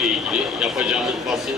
ile ilgili yapacağımız basın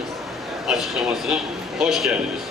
açıklamasına hoş geldiniz.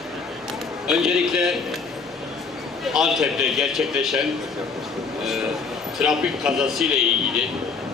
Öncelikle Antep'te gerçekleşen e, trafik kazası ile ilgili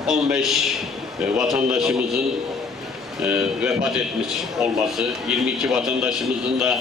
15 e, vatandaşımızın e, vefat etmiş olması, 22 vatandaşımızın da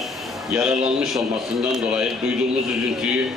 yaralanmış olmasından dolayı duyduğumuz üzüntüyü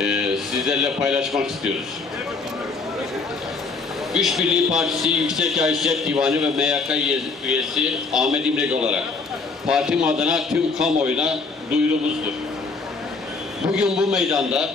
e, sizlerle paylaşmak istiyoruz. Güç Birliği Partisi Yüksek Haysiyet Divanı ve MYK üye- üyesi Ahmet İmrek olarak partim adına tüm kamuoyuna duyurumuzdur. Bugün bu meydanda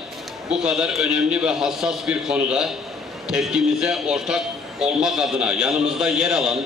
bu kadar önemli ve hassas bir konuda tepkimize ortak olmak adına yanımızda yer alan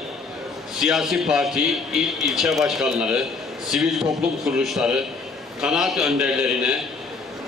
siyasi parti, il, ilçe başkanları, sivil toplum kuruluşları, kanaat önderlerine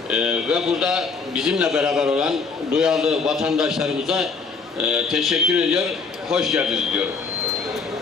e, ve burada bizimle beraber olan duyarlı vatandaşlarımıza e, teşekkür ediyor, hoş geldiniz diyorum.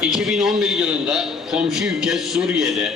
2011 yılında komşu ülke Suriye'de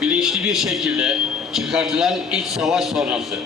bilinçli bir şekilde çıkartılan iç savaş sonrası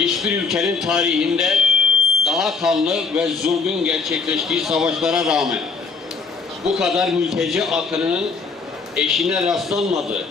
hiçbir ülkenin tarihinde daha kanlı ve zulmün gerçekleştiği savaşlara rağmen bu kadar mülteci akınının eşine rastlanmadığı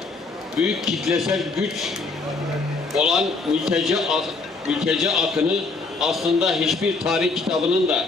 büyük kitlesel güç olan mülteci, mülteci akını aslında hiçbir tarih kitabının da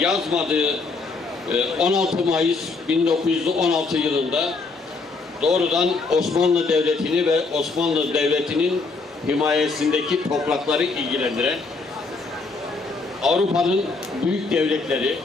yazmadığı e, 16 Mayıs 1916 yılında doğrudan Osmanlı Devleti'ni ve Osmanlı Devleti'nin himayesindeki toprakları ilgilendiren Avrupa'nın büyük devletleri,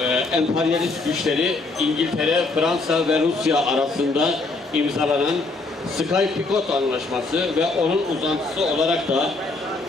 e, emperyalist güçleri İngiltere, Fransa ve Rusya arasında imzalanan Sykes-Picot Anlaşması ve onun uzantısı olarak da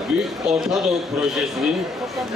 Büyük Orta Doğu Projesi'nin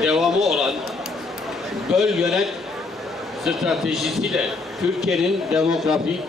devamı olan Böl Yönet stratejisiyle Türkiye'nin demografik,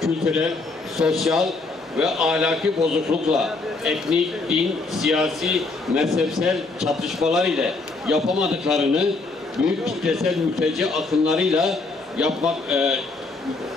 kültürel, sosyal ve ahlaki bozuklukla etnik, din, siyasi, mezhepsel çatışmalar ile yapamadıklarını büyük kitlesel mülteci akınlarıyla yapmak e,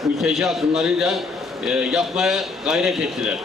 mülteci akınlarıyla e, yapmaya gayret ettiler.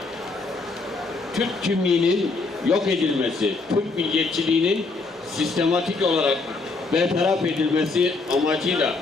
Türk kimliğinin yok edilmesi, Türk milliyetçiliğinin sistematik olarak bertaraf edilmesi amacıyla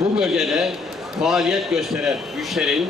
bu bölgede faaliyet gösteren güçlerin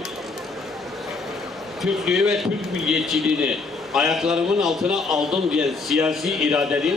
Türklüğü ve Türk milliyetçiliğini ayaklarımın altına aldım diyen siyasi iradenin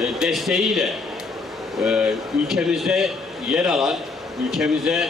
e, desteğiyle e, ülkemizde yer alan, ülkemize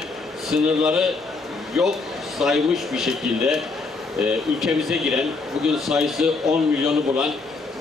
sınırları yok saymış bir şekilde e, ülkemize giren, bugün sayısı 10 milyonu bulan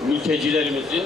mültecilerimizin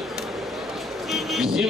bizim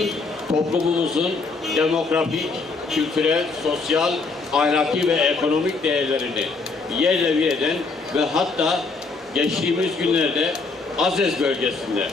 toplumumuzun demografik, kültürel, sosyal, ahlaki ve ekonomik değerlerini yerle bir eden ve hatta geçtiğimiz günlerde Azez bölgesinde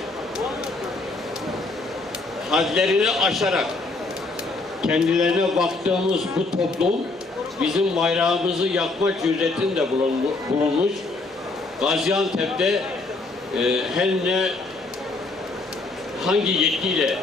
hadlerini aşarak kendilerine baktığımız bu toplum bizim bayrağımızı yakma cüretinde bulunmu- bulunmuş. Gaziantep'te e, her ne hangi yetkiyle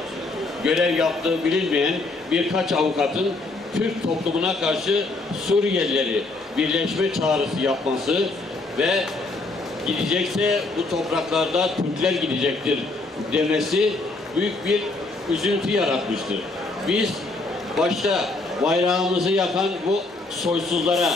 görev yaptığı bilinmeyen birkaç avukatın Türk toplumuna karşı Suriyelileri birleşme çağrısı yapması ve gidecekse bu topraklarda Türkler gidecektir demesi büyük bir üzüntü yaratmıştır. Biz başta bayrağımızı yakan bu soysuzlara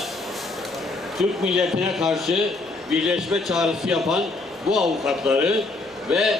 Türk milletine karşı birleşme çağrısı yapan bu avukatları ve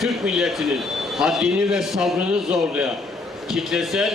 Türk milletinin haddini ve sabrını zorlayan kitlesel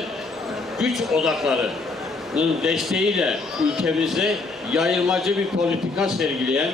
güç odaklarının desteğiyle ülkemize yayılmacı bir politika sergileyen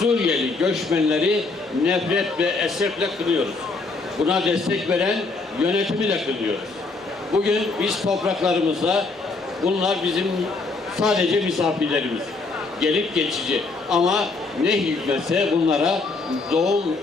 Suriyeli göçmenleri nefret ve esefle kınıyoruz. Buna destek veren yönetimi de kınıyoruz. Bugün biz topraklarımızda bunlar bizim sadece misafirlerimiz. Gelip geçici ama ne hikmetse bunlara doğum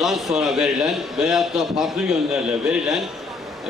dan sonra verilen veyahut da farklı yönlerle verilen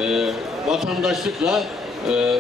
e, vatandaşlıkla e,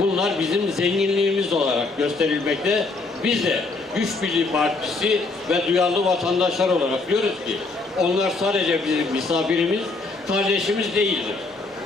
bunlar bizim zenginliğimiz olarak gösterilmekte. Biz de Güç Birliği Partisi ve duyarlı vatandaşlar olarak diyoruz ki onlar sadece bizim misafirimiz, kardeşimiz değildir.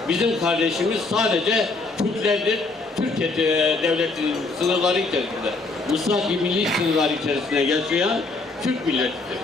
Bizim kardeşimiz sadece Türklerdir. Türkiye e, devletinin sınırları içerisinde, Mısraki milli sınırları içerisinde yaşayan Türk milletidir.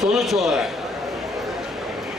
Sonuç olarak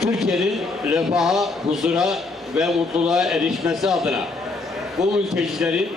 Türkiye'nin refaha, huzura ve mutluluğa erişmesi adına bu mültecilerin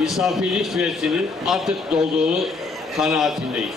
misafirlik süresinin artık dolduğu kanaatindeyiz.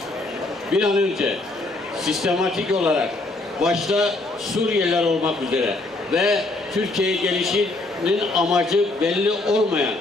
Bir an önce sistematik olarak başta Suriyeliler olmak üzere ve Türkiye'ye gelişinin amacı belli olmayan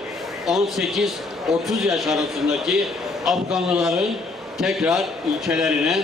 18-30 yaş arasındaki Afganlıların tekrar ülkelerine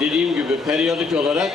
dediğim gibi periyodik olarak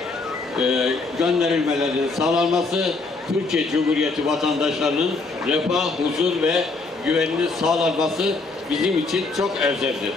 e, gönderilmelerinin sağlanması Türkiye Cumhuriyeti vatandaşlarının refah, huzur ve güveninin sağlanması bizim için çok elzemdir.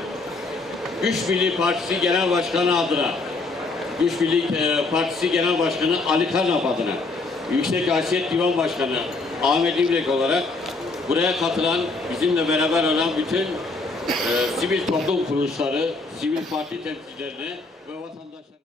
Güç Birliği Partisi Genel Başkanı adına, Güç Birliği e, Partisi Genel Başkanı Ali Karnap adına, Yüksek Haysiyet Divan Başkanı Ahmet İbrek olarak buraya katılan, bizimle beraber olan bütün e, sivil toplum kuruluşları, sivil parti temsilcilerine ve vatandaşlarına